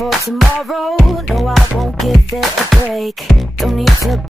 For tomorrow. No, I won't give it a break. Don't need to